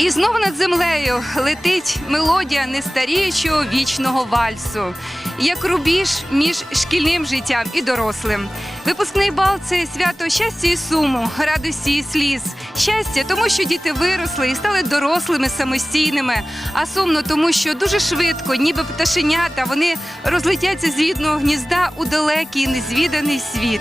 І знову над землею летить мелодія нестаріючого вічного вальсу, як рубіж між шкільним життям і дорослим. Випускний бал це свято щастя і суму, радості і сліз. Щастя, тому що діти виросли і стали дорослими самостійними. А сумно, тому що дуже швидко, ніби пташенята, вони розлетяться з рідного гнізда у далекий незвіданий світ.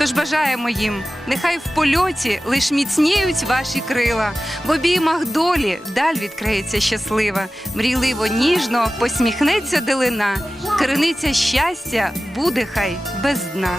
Тож бажаємо їм, нехай в польоті лиш міцніють ваші крила, в обіймах долі даль відкриється щаслива, мрійливо ніжно посміхнеться дилина, криниця щастя буде хай без дна.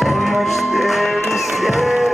So much there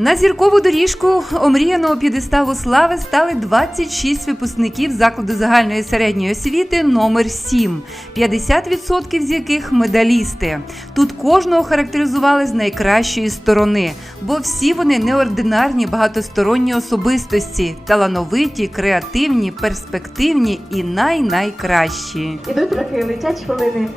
На зіркову доріжку омріяного п'єдесталу слави стали 26 випускників закладу загальної середньої освіти номер 7, 50% з яких медалісти. Тут кожного характеризували з найкращої сторони, бо всі вони неординарні багатосторонні особистості, талановиті, креативні, перспективні і най-найкращі. Ідуть роки, летять хвилини,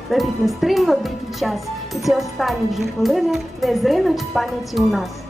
летить нестримно дикий час. І ці останні вже хвилини не зринуть в пам'яті у нас.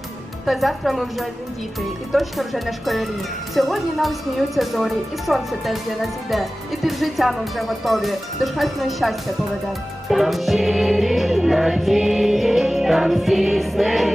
Та завтра ми вже не діти, і точно вже не школярі. Сьогодні нам сміються зорі, і сонце теж для нас йде. І під життя ми вже готові, тож хай нас щастя поведе. Там щирі надії, там здійснені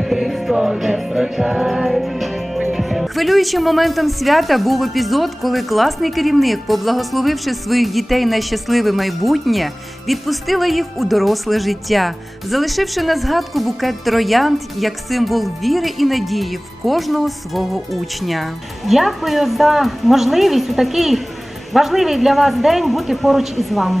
Хвилюючим моментом свята був епізод, коли класний керівник, поблагословивши своїх дітей на щасливе майбутнє, відпустила їх у доросле життя, залишивши на згадку букет троянд як символ віри і надії в кожного свого учня. Дякую за можливість у такий важливий для вас день бути поруч із вами.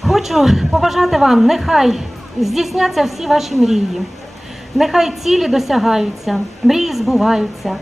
Хочу побажати вам, нехай здійсняться всі ваші мрії, нехай цілі досягаються, мрії збуваються.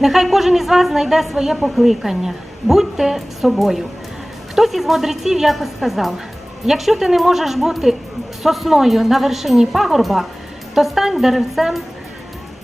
Нехай кожен із вас знайде своє покликання. Будьте собою. Хтось із мудреців якось сказав: якщо ти не можеш бути сосною на вершині пагорба, то стань деревцем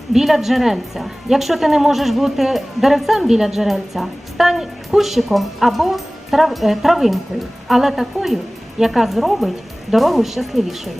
біля джерельця. Якщо ти не можеш бути деревцем біля джерельця, стань кущиком або трав, е, травинкою, але такою, яка зробить дорогу щасливішою.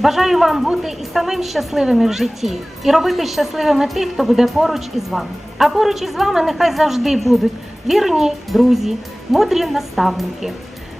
Бажаю вам бути і самим щасливими в житті, і робити щасливими тих, хто буде поруч із вами. А поруч із вами нехай завжди будуть вірні друзі, мудрі наставники.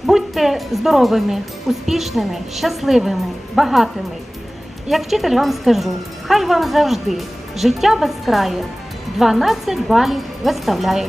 Будьте здоровими, успішними, щасливими, багатими. Як вчитель вам скажу, хай вам завжди життя без краю 12 балів виставляє.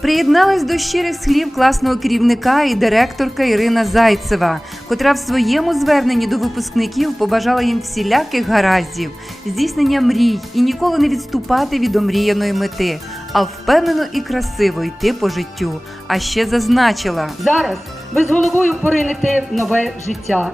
Приєдналась до щирих слів класного керівника і директорка Ірина Зайцева, котра в своєму зверненні до випускників побажала їм всіляких гараздів, здійснення мрій і ніколи не відступати від омріяної мети, а впевнено і красиво йти по життю. А ще зазначила. Зараз ви з головою поринете в нове життя.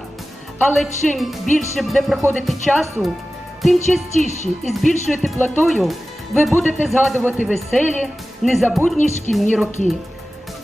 Але чим більше буде проходити часу, тим частіше і з більшою теплотою ви будете згадувати веселі, незабутні шкільні роки.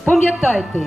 Пам'ятайте,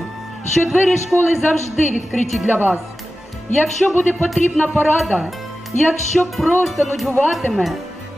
що двері школи завжди відкриті для вас. Якщо буде потрібна порада, якщо просто нудьгуватиме,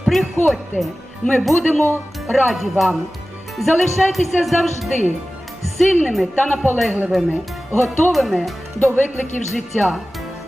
приходьте, ми будемо раді вам. Залишайтеся завжди сильними та наполегливими, готовими до викликів життя.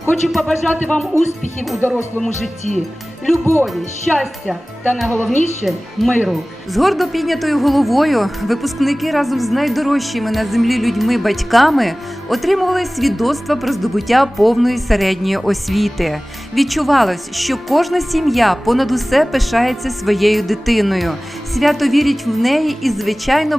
Хочу побажати вам успіхів у дорослому житті, любові, щастя та найголовніше миру. З гордо піднятою головою випускники разом з найдорожчими на землі людьми батьками отримували свідоцтва про здобуття повної середньої освіти. Відчувалось, що кожна сім'я понад усе пишається своєю дитиною, свято вірить в неї і, звичайно,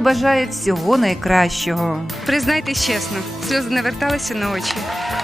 бажає всього найкращого. Признайтесь чесно, сльози не верталися на очі.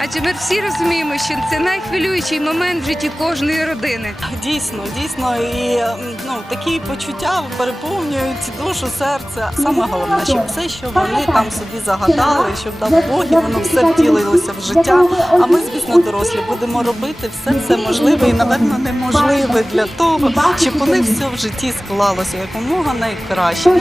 Адже ми всі розуміємо, що це найхвилюючий момент в житті кожної родини. Дійсно, дійсно, і ну такі почуття переповнюють душу, серце. Саме головне, щоб все, що вони там собі загадали, щоб дав Бог, і воно все втілилося в життя. А ми, звісно, дорослі будемо робити все це можливе і, напевно, неможливе для того, щоб у них все в житті склалося якомога найкраще. Ну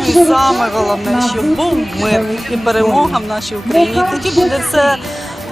і саме головне, щоб був мир і перемога в нашій Україні. Тоді буде все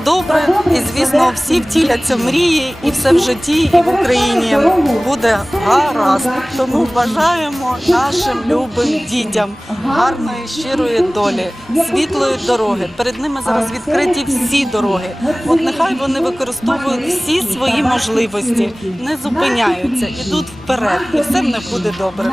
добре, і звісно, всі втіляться мрії, і все в житті, і в Україні буде гаразд. Тому бажаємо нашим любим дітям гарної, щирої долі, світлої дороги. Перед ними зараз відкриті всі дороги. От нехай вони використовують всі свої можливості, не зупиняються, ідуть вперед, і все в них буде добре.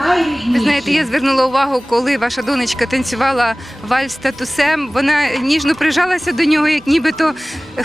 Ви знаєте, я звернула увагу, коли ваша донечка танцювала вальс татусем. Вона ніжно прижалася до нього, як нібито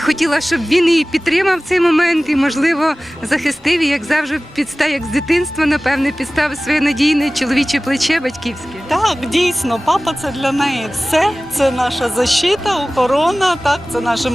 хотіла, щоб він її підтримав в цей момент і, можливо, захистив і, як завжди, підстав, як з дитинства, напевне, підставив своє надійне чоловіче плече батьківське. Так, дійсно, папа це для неї все. Це наша защита, охорона, так, це наше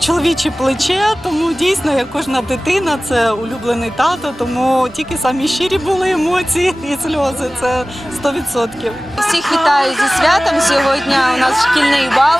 чоловіче плече. Тому дійсно, як кожна дитина, це улюблений тато. Тому тільки самі щирі були емоції і сльози. Це 100%. Всіх вітаю зі святом. Сьогодні у нас шкільний бал.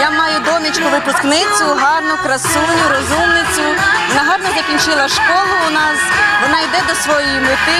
Я маю донечку випускницю, гарну красуню, розумницю. Вона гарно закінчила школу у нас. Вона йде до своєї мети.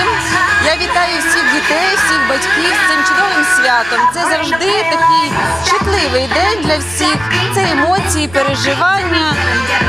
Я вітаю всіх дітей, всіх батьків з цим чудовим святом. Це завжди такий чутливий день для всіх. Це емоції, переживання.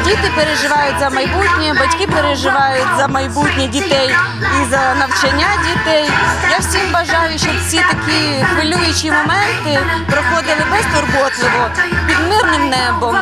Діти переживають за майбутнє, батьки переживають за майбутнє дітей і за навчання дітей. Я всім бажаю, щоб ці такі хвилюючі моменти проходили безтурботливо, під мирним небом,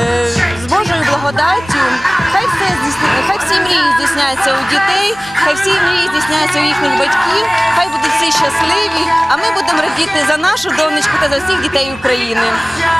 е, з Божою благодаттю. Хай все хай всі мрії здійсняться у дітей, хай всі мрії здійсняться у їхніх батьків, хай будуть всі щасливі, а ми будемо радіти за нашу донечку та за всіх дітей України.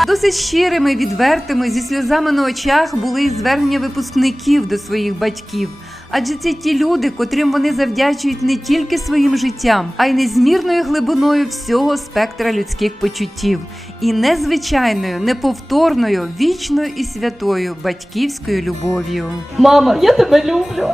Досить щирими, відвертими, зі сльозами на очах були звернення випускників до своїх батьків. Адже це ті люди, котрим вони завдячують не тільки своїм життям, а й незмірною глибиною всього спектра людських почуттів і незвичайною, неповторною, вічною і святою батьківською любов'ю. Мама, я тебе люблю.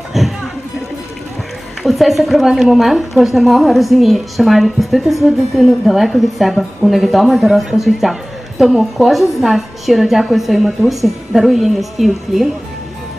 У цей сакровенний момент кожна мама розуміє, що має відпустити свою дитину далеко від себе у невідоме доросле життя. Тому кожен з нас щиро дякує своїй матусі, дарує їй низький уклін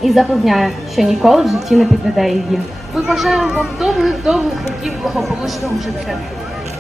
і запевняє, що ніколи в житті не підведе її. Ми бажаємо вам довгих-довгих років благополучного життя.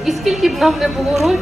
І скільки б нам не було років,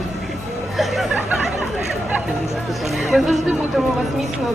ми завжди будемо вас міцно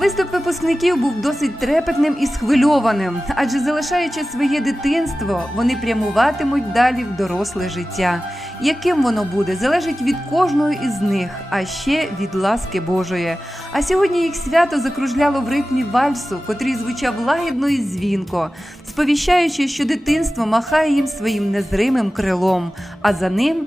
Виступ випускників був досить трепетним і схвильованим, адже залишаючи своє дитинство, вони прямуватимуть далі в доросле життя. Яким воно буде, залежить від кожного із них, а ще від ласки Божої. А сьогодні їх свято закружляло в ритмі вальсу, котрий звучав лагідно і дзвінко, сповіщаючи, що дитинство махає їм своїм незримим крилом, а за ним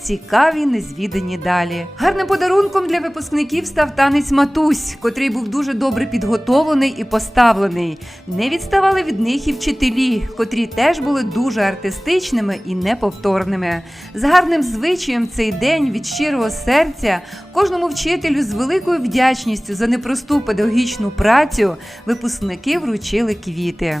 цікаві незвідані далі. Гарним подарунком для випускників став танець Матусь, котрий був дуже добре підготовлений і поставлений. Не відставали від них і вчителі, котрі теж були дуже артистичними і неповторними. З гарним звичаєм цей день від щирого серця кожному вчителю з великою вдячністю за непросту педагогічну працю випускники вручили квіти.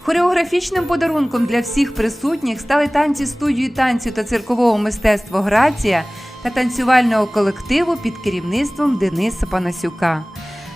Хореографічним подарунком для всіх присутніх стали танці студії танцю та циркового мистецтва Грація та танцювального колективу під керівництвом Дениса Панасюка.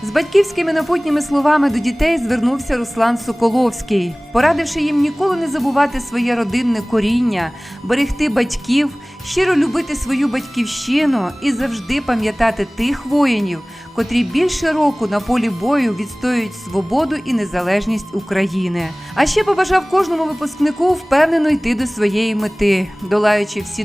З батьківськими напутніми словами до дітей звернувся Руслан Соколовський, порадивши їм ніколи не забувати своє родинне коріння, берегти батьків, щиро любити свою батьківщину і завжди пам'ятати тих воїнів, котрі більше року на полі бою відстоюють свободу і незалежність України. А ще побажав кожному випускнику впевнено йти до своєї мети, долаючи всі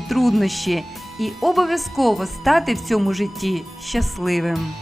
труднощі, і обов'язково стати в цьому житті щасливим.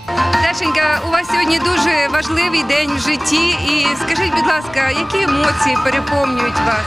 Дашенька, у вас сьогодні дуже важливий день в житті. І скажіть, будь ласка, які емоції переповнюють вас?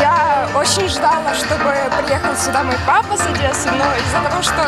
Я очень ждала, чтобы приехал сюда мой папа с Одессы, но из-за того, что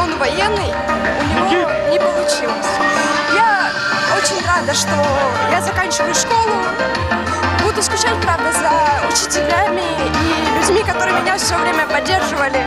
он военный, у него не получилось. Я очень рада, что я заканчиваю школу. Буду скучать, правда, за учителями и людьми, которые меня все время поддерживали.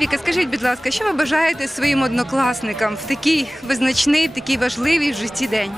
Віка, скажіть, будь ласка, що ви бажаєте своїм однокласникам в такий визначний, в такий важливий в житті день?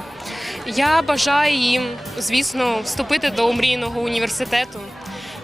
Я бажаю їм, звісно, вступити до омрійного університету.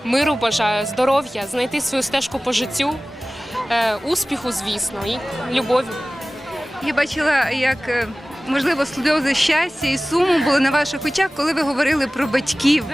Миру бажаю, здоров'я, знайти свою стежку по життю, е, успіху, звісно, і любові. Я бачила, як е, можливо сльози щастя і суму були на ваших очах, коли ви говорили про батьків.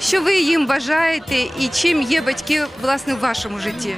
Що ви їм бажаєте і чим є батьки власне в вашому житті?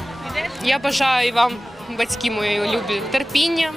Я бажаю вам, батьки мої любі, терпіння,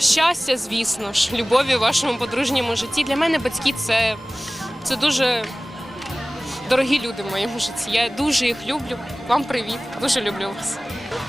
щастя, звісно ж, любові в вашому подружньому житті. Для мене батьки це, це дуже дорогі люди в моєму житті. Я дуже їх люблю. Вам привіт, дуже люблю вас.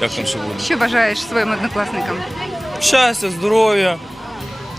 Як там ще буде? Що бажаєш своїм однокласникам? Щастя, здоров'я,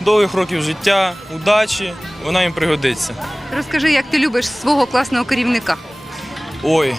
довгих років життя, удачі, вона їм пригодиться. Розкажи, як ти любиш свого класного керівника? Ой,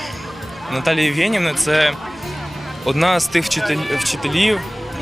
Наталія Євгенівна це одна з тих вчителів,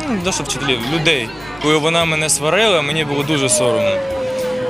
ну не що вчителів, людей. Коли вона мене сварила, мені було дуже соромно.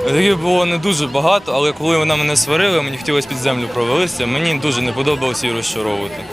Таких було не дуже багато, але коли вона мене сварила, мені хотілося під землю провалитися, мені дуже не подобалося її розчаровувати.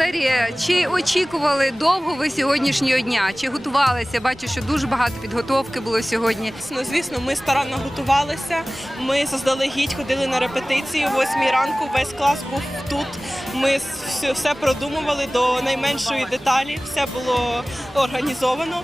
Валерія, чи очікували довго ви сьогоднішнього дня? Чи готувалися? Бачу, що дуже багато підготовки було сьогодні. Ну, звісно, ми старанно готувалися. Ми заздалегідь ходили на репетиції о 8 ранку. Весь клас був тут. Ми все, все продумували до найменшої деталі. Все було організовано.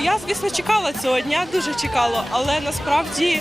Я, звісно, чекала цього дня, дуже чекала, але насправді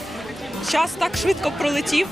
час так швидко пролетів.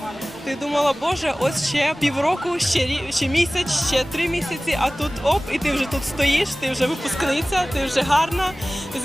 Ти думала, боже, ось ще півроку, ще, ще місяць, ще три місяці, а тут оп, і ти вже тут стоїш, ти вже випускниця, ти вже гарна.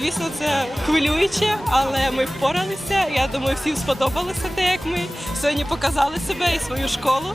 Звісно, це хвилююче, але ми впоралися. Я думаю, всім сподобалося те, як ми сьогодні показали себе і свою школу.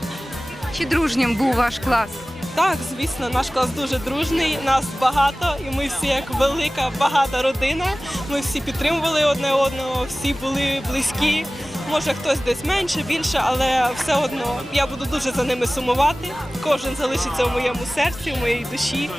Чи дружнім був ваш клас? Так, звісно, наш клас дуже дружний, нас багато, і ми всі як велика, багата родина. Ми всі підтримували одне одного, всі були близькі. Може, хтось десь менше, більше, але все одно я буду дуже за ними сумувати. Кожен залишиться в моєму серці, в моїй душі.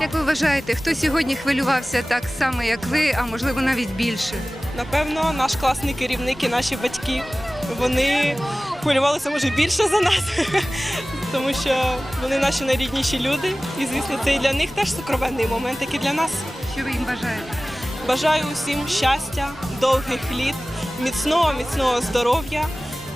Як ви вважаєте, хто сьогодні хвилювався так само, як ви, а можливо навіть більше? Напевно, наш класний керівник і наші батьки. Вони хвилювалися може більше за нас, тому що вони наші найрідніші люди. І звісно, це і для них теж сокровенний момент, як і для нас. Що ви їм бажаєте? Бажаю усім щастя, довгих літ, міцного, міцного здоров'я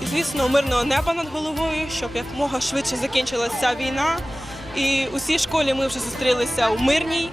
і, звісно, мирного неба над головою, щоб якмога швидше закінчилася війна. І усій школі ми вже зустрілися у мирній,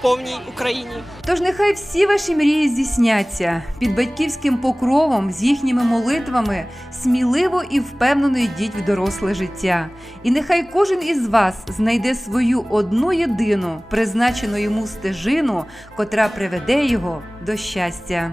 повній Україні. Тож нехай всі ваші мрії здійсняться під батьківським покровом з їхніми молитвами сміливо і впевнено йдіть в доросле життя. І нехай кожен із вас знайде свою одну єдину призначену йому стежину, котра приведе його до щастя.